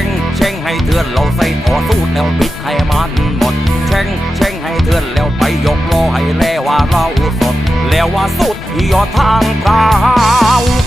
ช่งเช่งให้เถื่อนเราใส่ต่อสู้แล้วบิดให้มันหมดเช่งเช่งให้เถื่อนแล้วไปยกโลให้แล้วว่าเราสดแล้วว่าสุดที่ยอดทางเท้า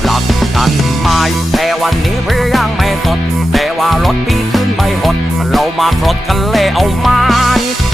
หลักกันไม้แต่วันนี้พี่ยังไม่สด แต่ว่ารถพี่ขึ้นไม่หด เรามาสดกันเลยเอาไม้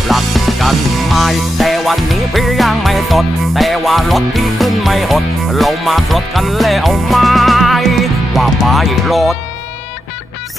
หลักกันไม้แต่วันนี้พี่ยังไม่สด แต่ว่ารถพี่ขึ้นไม่หด เรามาสดกันเลยเอาไม้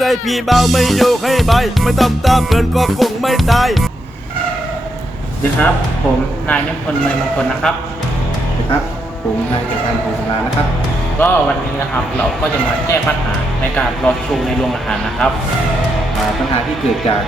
ใส่พี่เบาไม่โยกให้ใบไม่ต้องตามเพื่อนก็คงไม่ตายสวัสดีครับ ผมนายนิพนธ์เมยมงคลนะครับครับผมนายเกียรติพันธ์พงศลานะครับ ก็วันนี้นะครับเราก็จะมาแก้ปัญหาในการรอคิวในโรงอาหารนะครับอ่าปัญหาที่เกิดจาก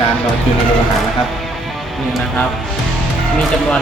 การรอคิวในโรงอาหารนะครับ หนึ่งนะครับ มีจำนวน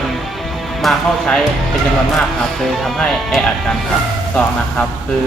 มาเข้าใช้เป็นจำนวนมากครับเลยทำให้แออัดกันครับสองนะครับ คือ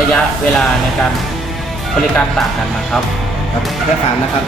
ระยะเวลาในการ บริการต่างกันนะครับ ครับและสามนะครับ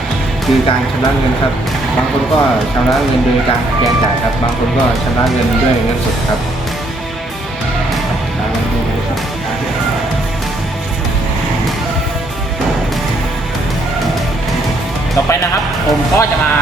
คือการชำระเงินครับ บางคนก็ชำระเงินโดยการสแกนจ่ายครับ บางคนก็ชำระเงินด้วยเงินสดครับอ่าลองดูครับต่อไปนะครับ ผมก็จะมา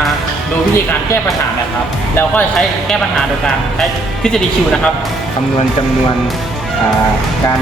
ดูวิธีการแก้ปัญหานะครับ แล้วก็ใช้แก้ปัญหาโดยการใช้ทฤษฎีคิวนะครับคำนวณจำนวนอ่าการ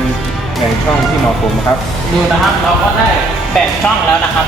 แบ่งช่องที่เหมาะสมครับ ดูนะครับเราก็ได้แบ่งช่องแล้วนะครับ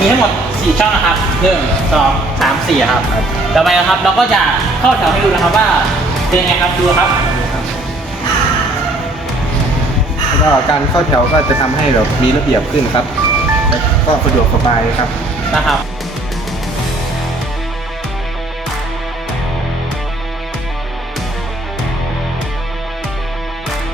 มีทั้งหมด 4 ช่องนะครับ1 2 3 4ครับครับ ต่อไปนะครับเราก็จะเข้าแถวให้ดูนะครับว่าเป็นยังไงครับดูครับ แล้วก็การเข้าแถวก็จะทำให้แบบมีระเบียบขึ้นครับและก็สะดวกสบายครับ นะครับ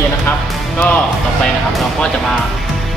เคนะครับ ก็ต่อไปนะครับเราก็จะมา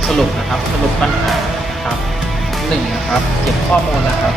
สรุปนะครับสรุปปัญหานะครับหนึ่งนะครับเก็บข้อมูลนะครับ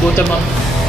ดูจำนวน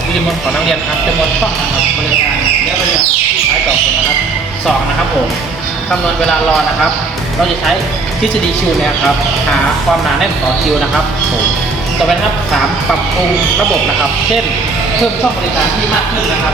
ดูจำนวนของนักเรียนครับจำนวนช่องนะครับบริการและบริการที่ใช้ต่อคนนะครับสองนะครับผมคำนวณเวลารอนะครับ เราจะใช้ทฤษฎีคิวเนี่ยครับหาความหนาแน่นต่อคิวนะครับผมต่อไปนะครับสามปรับปรุงระบบนะครับ เช่น เพิ่มช่องบริการที่มากขึ้นนะครับ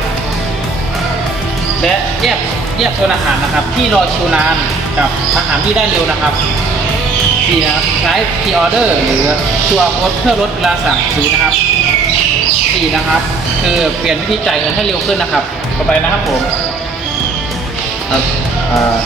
และแยก แยกโซนอาหารนะครับ ที่รอคิวนานกับอาหารที่ได้เร็วนะครับสี่นะครับใช้ p r order หรือชัวร์โค้ดเพื่อลดเวลาสั่งซื้อนะครับสี่นะครับ คือเปลี่ยนวิธีจ่ายเงินให้เร็วขึ้นนะครับ ต่อไปนะครับผมครับอ่า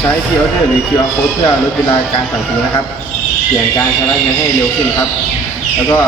ใช้ p o เ e r หรือ QR code เพื่อลดเวลาการสั่งซื้อนะครับ เปลี่ยนการชำระเงินให้เร็วขึ้นครับ แล้วก็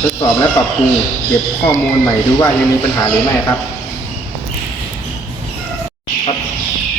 ทดสอบและปรับปรุงเก็บข้อมูลใหม่ดูว่ายังมีปัญหาหรือไม่ครับ ครับ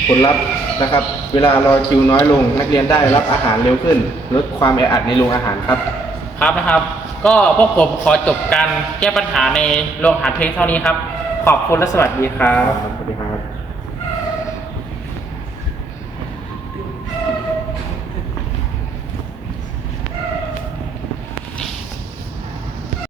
ผลลัพธ์นะครับ เวลารอคิวน้อยลง นักเรียนได้รับอาหารเร็วขึ้น ลดความแออัดในโรงอาหารครับ ครับนะครับ ก็พวกผมขอจบการแก้ปัญหาในโรงอาหารเพียงเท่านี้ครับ ขอบคุณและสวัสดีครับสวัสดีครับ